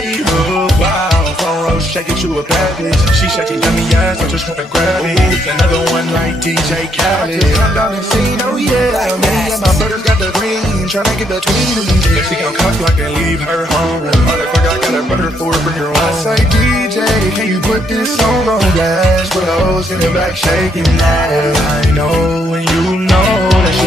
hey, oh, wow. Front row shaking to a bad bitch. She shaking yummy ass, I just wanna grab it. Another one like DJ Khaled. Come down and sing, oh yeah. Me and my brothers got the green, tryna get between them. If she gon' cock like and leave her home. Motherfucker, I got a butter for her, bring her on. I say, DJ, can you put this song on blast? Put hoes in the back shaking that. I know when you know that she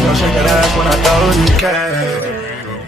gon' shake that ass when I throw the cash.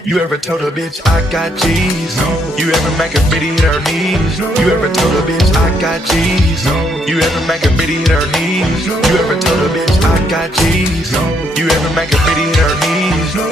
You ever told a bitch I got G's? No. You ever make a bitty hit her knees? No. You ever told a bitch I got G's? No. You ever make a bitty hit her knees? No. You ever told a bitch I got G's? No. You ever make a bitty hit her knees? No.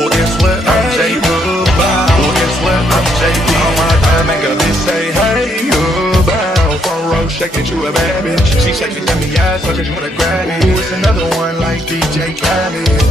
Well, guess what? I'm J. Goodbye. Well, guess what? I'm JP. Time, make a bitch say, hey, goodbye. Front row shaking to a bad bitch. She shaking at me ass, so just wanna grab it. Ooh, it's another one like DJ Khaled.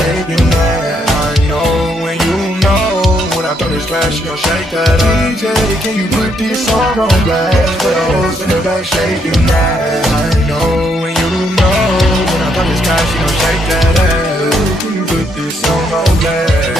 In the back shaking that. I know when you know when I throw this flash, you gon' shake that. DJ, can you put this song on blast? Put the hoes in the back shaking that. I know when you know when I throw this flash, you gon' shake that. ass. Can you put this song on blast?